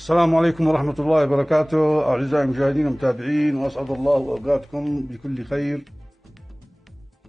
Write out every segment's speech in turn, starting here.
السلام عليكم ورحمة الله وبركاته. أعزائي المشاهدين والمتابعين وأسعد الله أوقاتكم بكل خير.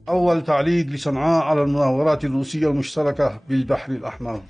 أول تعليق لصنعاء على المناورات الروسية المشتركة بالبحر الأحمر.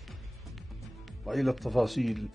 وإلى التفاصيل.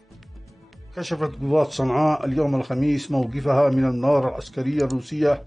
كشفت قوات صنعاء اليوم الخميس موقفها من المناورة العسكرية الروسية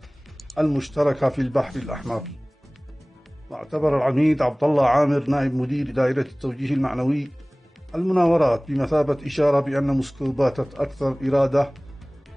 المشتركة في البحر الأحمر. واعتبر العميد عبد الله عامر نائب مدير دائرة التوجيه المعنوي المناورات بمثابة إشارة بأن موسكو باتت أكثر إرادة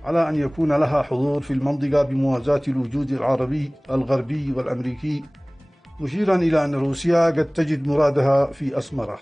على أن يكون لها حضور في المنطقة بموازاة الوجود العربي الغربي والأمريكي مشيرا إلى أن روسيا قد تجد مرادها في أسمرة.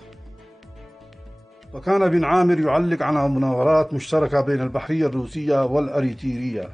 وكان بن عامر يعلق على مناورات مشتركة بين البحرية الروسية والأريتيرية.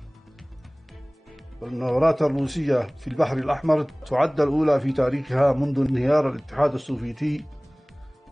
والمناورات الروسية في البحر الأحمر تعد الأولى في تاريخها منذ انهيار الاتحاد السوفيتي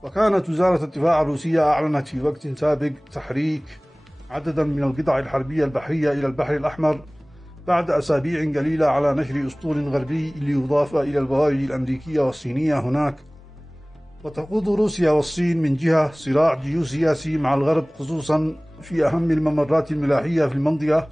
وكانت وزارة الدفاع الروسية أعلنت في وقت سابق تحريك عددا من القطع الحربية البحرية إلى البحر الأحمر بعد أسابيع قليلة على نشر أسطول غربي ليضاف إلى البوارج الأمريكية والصينية هناك. وتقود روسيا والصين من جهة صراع جيوسياسي مع الغرب خصوصا في أهم الممرات الملاحية في المنطقة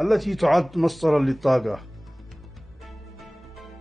التي تعد مصدرا للطاقة.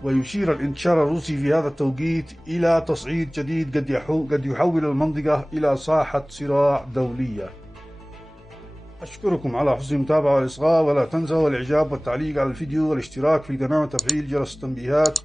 ويشير الانتشار الروسي في هذا التوقيت إلى تصعيد جديد قد قد يحول المنطقة إلى ساحة صراع دولية. أشكركم على حسن المتابعة والإصغاء ولا تنسوا الإعجاب والتعليق على الفيديو والاشتراك في قناة وتفعيل جرس التنبيهات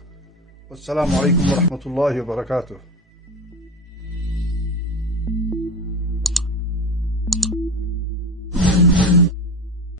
والسلام عليكم ورحمة الله وبركاته